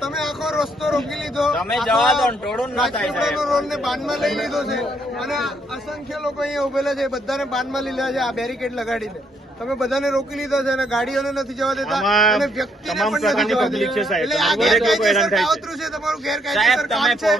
તમે આખો રસ્તો રોકી લીધો. તમે જવા દો ટોળું ના થાય, રોડ ને બાનમાં લઈ લીધો છે. અને અસંખ્ય લોકો અહીંયા ઉભેલા છે. બધાને બાનમાં લીધા છે. આ બેરિકેડ લગાડીને. તમે બધાને રોકી લીધો છે અને ગાડીઓને નથી જવા દેતા. અને વ્યક્તિને પણ નથી જવા દેતા. એટલે આ દરેક લોકો હેરાન ગેરકાયદેસર કાવતરું છે. તમારું ગેરકાયદેસર કામ છે.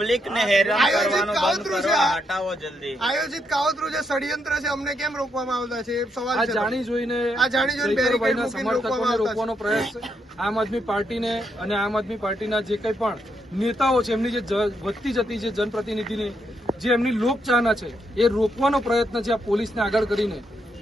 હેરાન આયોજિત કરવાનું બંધ કાવતરું કરો છે. હટાવો જલ્દી. આયોજિત કાવતરું છે ષડયંત્ર છે અમને કેમ રોકવામાં આવતા છે? સવાલ છે જાણી જોઈને આ જાણી જોઈને બેરીકેડ મૂકીને રોકવામાં રોકવાનો પ્રયાસ આમ આદમી પાર્ટીને અને આમ આદમી પાર્ટીના જે કંઈ પણ નેતાઓ છે એમની જે વધતી જતી છે જનપ્રતિનિધિની જે એમની લોકચાહના છે એ રોકવાનો પ્રયત્ન છે આ પોલીસને આગળ કરીને.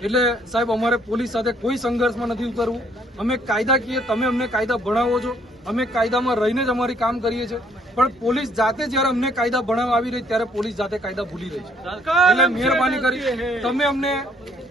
એટલે સાહેબ અમારે પોલીસ સાથે કોઈ સંઘર્ષમાં નથી ઉતરવું. અમે કાયદાકીય તમે અમને કાયદા ભણાવો છો. અમે કાયદામાં રહીને જ અમારી કામ કરીએ છીએ. પણ પોલીસ જાતે જ્યારે અમને કાયદા ભણાવવા આવી રહી ત્યારે પોલીસ જાતે કાયદા ભૂલી રહી છે. એટલે મહેરબાની કરી. તમે અમને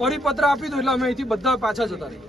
પરિપત્ર આપી દો એટલે અમે અહીંથી બધા પાછા જતા રહીએ.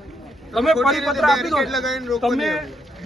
તમે પરિપત્ર આપી દો. તમે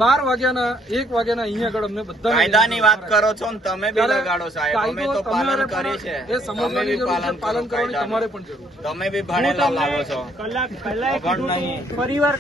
બાર વાગ્યાના એક વાગ્યાના અહીંયા આગળ અમને બધા કાયદાની વાત કરો છો ને તમે બી લગાડો સાહેબ. અમે તો પાલન કરીએ છે. એ સમજવાની જરૂર છે પાલન કરવાની તમારે પણ જરૂર છે. તમે બી ભણેલા લાગો છો. કલાક પહેલા અભણ નહીં.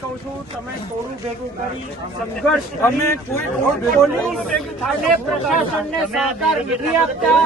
કહું છું તમે ટોળું ભેગું કરી સંઘર્ષ અમે કોઈ પોલીસ અને પ્રશાસનને સહકાર નથી આપતા.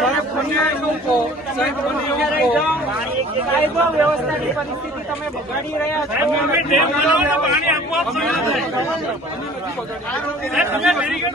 સાહેબ મને એવું કહો સાહેબ મને એવું કહો કાયદો વ્યવસ્થાની પરિસ્થિતિ તમે બગાડી રહ્યા છો. તમે રહ્યા.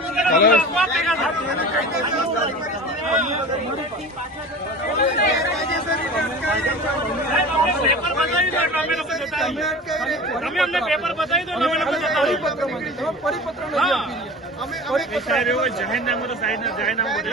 તમે અમને પેપર બતાવી દો અમે લોકો જાહેરનામું તો જાહેરનામું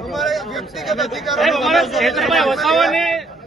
અમારા વ્યક્તિગત અધિકારો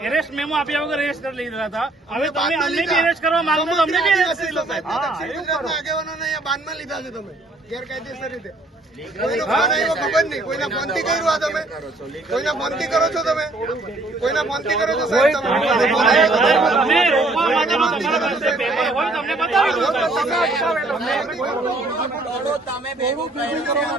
એરેસ્ટ મેમો આપ્યા વગર એરેસ્ટ કરી લીધા હતા હવે તમે અમને બી એરેસ્ટ કરવા માંગો તો અમને બી એરેસ્ટ કરી લો સાહેબ. આગેવાનોને અહીંયા બાનમાં લીધા છે તમે ગેરકાયદેસર રીતે કોઈના ફોન પર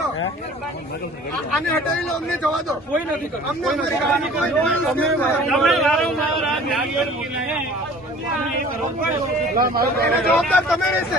કરો આને હટાવી લો અમને જવા દો. કોઈ નથી અમને જવાબદાર તમે રહેશે.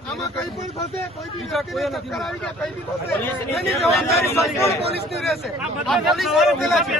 આમાં કઈ પણ થશે કોઈ બી વ્યક્તિને ટક્કર આવી કે કઈ બી થશે એની જવાબદારી સંપૂર્ણ પોલીસની રહેશે. આ પોલીસે રોકેલા છે.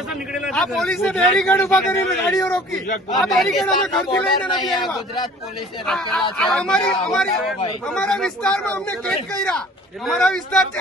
આ પોલીસે બેરીકેડ ઊભા કરીને ગાડીઓ રોકી. આ બેરીકેડ અમે ઘરથી લઈને નથી આવ્યા. અમારી અમારી અમારા વિસ્તારમાં અમને કેદ કર્યા. અમારા વિસ્તાર છે.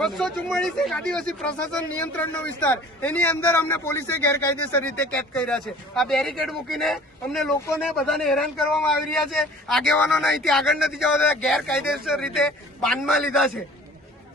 બસો ચુમ્માળીસ એક આદિવાસી પ્રશાસન નિયંત્રણનો વિસ્તાર. એની અંદર અમને પોલીસે ગેરકાયદેસર રીતે કેદ કર્યા છે. આ બેરિકેડ મૂકીને અમને લોકોને બધાને હેરાન કરવામાં આવી રહ્યા છે. આગેવાનોને અહીંથી આગળ નથી જવા ગેરકાયદેસર રીતે બાનમાં લીધા છે.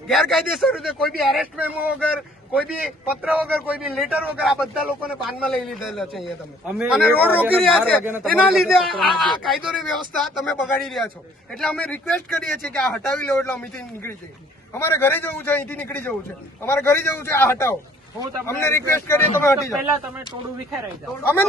ગેરકાયદેસર રીતે કોઈ બી અરેસ્ટ મેમો વગર કોઈ બી પત્ર વગર કોઈ બી લેટર વગર આ બધા લોકોને બાનમાં લઈ લીધેલા છે અહીંયા તમે. અને રોડ રોકી રહ્યા છે. એના લીધે આ આ કાયદોની વ્યવસ્થા તમે બગાડી રહ્યા છો. એટલે અમે રિક્વેસ્ટ કરીએ છીએ કે આ હટાવી લો એટલે અમેથી નીકળી જઈએ. અમારે ઘરે જવું છે અહીંથી નીકળી જવું છે. અમારે ઘરે જવું છે આ હટાવો. અમને રિક્વેસ્ટ કરીએ તમે હટી જાઓ. પહેલા તમે ટોળું વિખેરાઈ જાઓ. અમે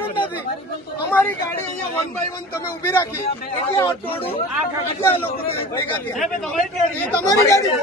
અમારી ગાડી અહીંયા વન બાય વન તમે ઊભી રાખી. એટલે આ ટોળું એટલા લોકો તમારી ગાડી છે. તમારી ગાડી છે.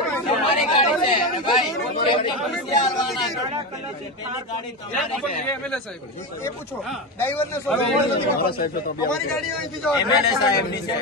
ભાઈ એમની ખુશી આવવાના એમએલએ સાહેબ એ પૂછો ડ્રાઈવર ને અમારી ગાડી અહીંથી જવા એમએલએ સાહેબની છે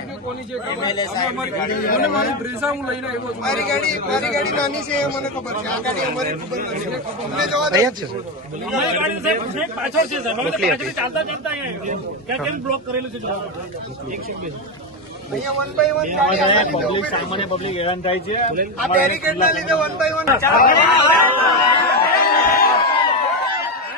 એમએલએ સાહેબની ગાડી મને મારી બ્રેઝા હું લઈને આવ્યો છું મારી ગાડી મારી ગાડી નાની છે એ મને ખબર છે આ ગાડી અમારી ખબર નથી અમને જવા દે અમારી ગાડી સાહેબ સાહેબ પાછળ છે સાહેબ અમે તો પાછળથી ચાલતા ચાલતા અહીંયા આવ્યા છીએ. કેમ બ્લોક કરેલું છે જો એક સેકન્ડ પબ્લિક સામાન્ય પબ્લિક હેરાન થાય છે રાખી. આ બેરિકેડ ના લીધે વન બાય વન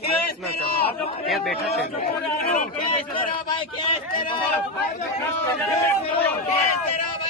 ત્યાં બેઠા છે કેસ આ પહેરી કેસ લેવા તમે જોઈએ. પહેરી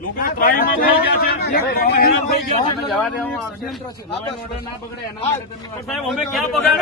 લોકો ત્રાહીમામ થઈ ગયા છે. હેરાન થઈ ગયા છે. ષડયંત્ર છે પણ સાહેબ અમે ક્યાં પગાર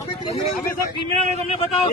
અમે ક્રિમિનલ છે અમે ક્રિમિનલ છે. ક્રિમિનલ તમને બતાવો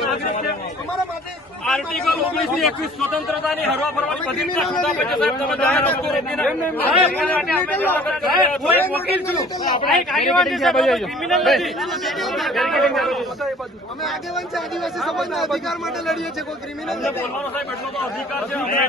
નાગરિક છે. અમારા માટે આર્ટિકલ ઓગણીસથી એકવીસ સ્વતંત્રતાની હરવા ફરવાની અમે આગેવાન છે આદિવાસી સમાજના અધિકાર માટે લડીએ છીએ. કોઈ ક્રિમિનલ નથી.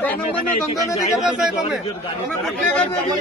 ધંધો નથી કરતા સાહેબ અમે. અમે બુટલેગર છે.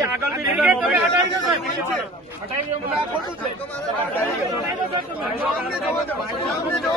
આ.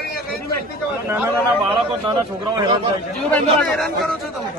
નાના નાના બાળકો નાના છોકરાઓ હેરાન થાય છે હેરાન કરો છો તમે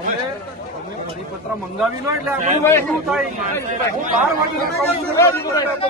પરિપત્ર મંગાવી લો એટલે ભાઈ શું થાય હું બાર વાગે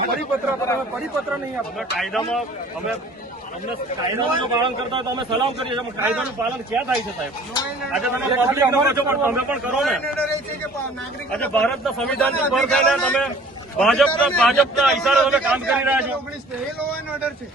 પરિપત્ર પરિપત્ર નહીં કાયદામાં અમે અમને કાયદાનું પાલન કરતા હોય તો અમે સલામ કરીએ છીએ કાયદાનું પાલન ક્યાં થાય છે સાહેબ? આજે તમે પબ્લિક પણ તમે પણ કરો ને. એને ડરે છે કે પા- નાગરિક આજે ભારતના સંવિધાન પર થઈને તમે ભાજપના ભાજપના ઈશારે તમે કામ કરી રહ્યા છો એ લો એન્ડ ઓર્ડર છે.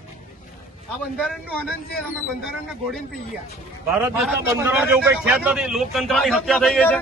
આ બંધારણનું આનંદ છે અમે બંધારણને ઘોડીને પી ગયા. ભારત દેશના બંધારણ જેવું કઈ છે જ નથી. લોકતંત્રની હત્યા થઈ ગઈ છે.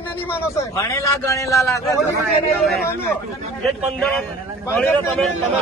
ભણેલા ગણેલા લાગો. એ જ બંધારણ તમે તમે.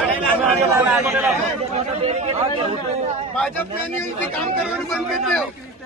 ભાજપ કામ કરવાનું બંધ કરી દો.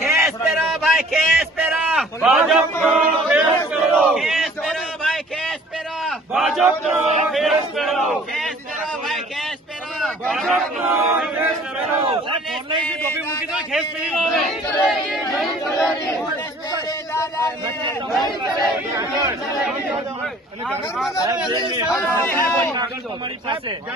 કેસ પેરો ભાઈ કેસ પેરો. ભાજપનો કેસ પેરો ભાઈ કેસ પેરો. કેસ કેસ ભાઈ કેસ કેસ ઓનલાઈન ટોપી મૂકી દો કાગળ તમે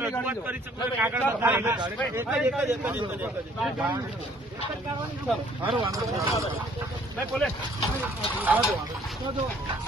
રજૂઆત કરી શકો છો. કાગળ બતાવી ભાઈ બોલે અમે આવ્યા છે સાહેબ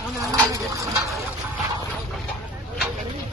અમે અમે અહીં ઊભા છે અમે નહીં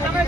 ચલાવી.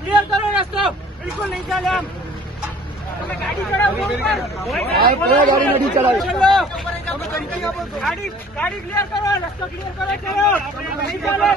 ક્લિયર કરો, રસ્તો. બિલકુલ નહીં ચાલે આમ તમે ગાડી ચડાવો ગાડી નથી ચલાવી ગાડી ગાડી ક્લિયર કરો રસ્તો ક્લિયર કરો ચલો નહીં ચાલે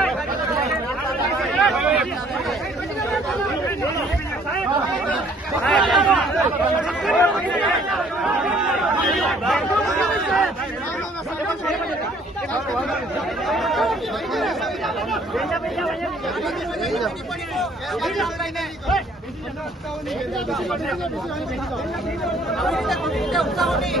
ગોળી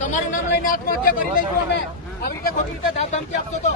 તમારું નામ લઈને આત્મહત્યા કરી લઈશું અમે આવી રીતે ખોટી રીતે ધામ ધમકી આપશો તો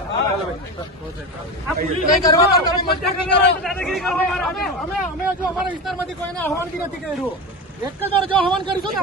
અમે હજુ અમારા વિસ્તારમાંથી કોઈને આહવાનગી નથી કર્યું એક જ વાર જો આહવાન કરીશું ને.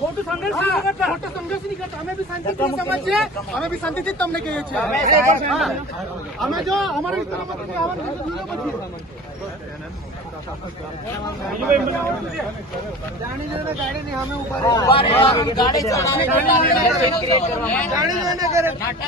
ખોટું સંદેશ નહીં કરતા. ખોટો સંદેશ નહીં કરતા. અમે બી શાંતિથી સમાજ અમે બી શાંતિથી જ તમને કહીએ છીએ. અમે જો અમારા વિસ્તારમાં કોઈ આહવાન કરીશું પછી. ગાડી નાટક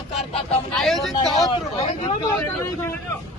કરતા તમને આયોજિત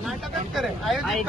નાટક જ કરે આયોજિત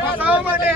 ફસાવવા માટે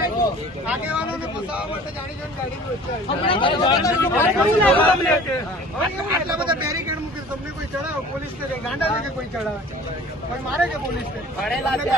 આગેવાનોને ફસાવવા માટે જાણી જોઈને ગાડી. આટલા બધા બેરીકેડ મૂકી તમને કોઈ ચડાવો? પોલીસ કે ગાંડા કે કોઈ ચડાવે? પણ મારે કે પોલીસ કે ભણેલા છે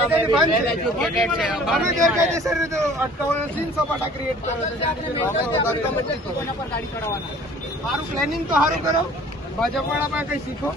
અમે ગેરકાયદેસર રીતે અટકાવવાનો સીન સપાટા ક્રિએટ કરો છો. જાણી જોઈને કોના પર ગાડી ચડાવવાના સારું પ્લાનિંગ તો સારું કરો. ભાજપ વાળા પાસે કઈ શીખો?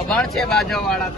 અભણ છે ભાજપ વાળા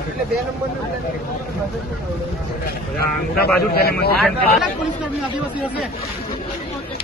એટલે બે કર્મી આદિવાસી હશે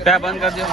ત્યાં બંધ કરી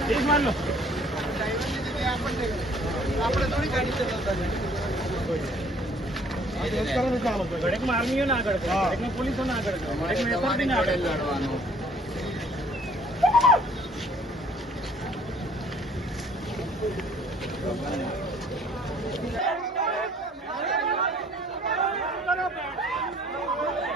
ઘડીકમાં આર્મીઓ કલાક આગળ કરે ઘડીકમાં પોલીસો ના આગળ કરે ઘડીકમાં SRP આગળ લડવાનું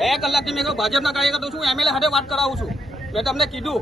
બે કલાકથી મેં કહ્યું ભાજપના કાર્યકર્તા છું એમએલએ સાથે વાત કરાવું છું. મેં તમને કીધું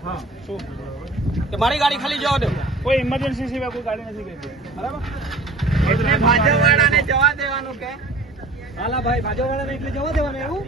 કે મારી ગાડી ખાલી જવા દો. કોઈ ઇમરજન્સી સિવાય કોઈ ગાડી નથી ગઈ બરાબર? એટલે ભાજપ વાળાને જવા દેવાનું કે? હાલા ભાઈ ભાજપ વાળાને એટલે જવા દેવાનું એવું?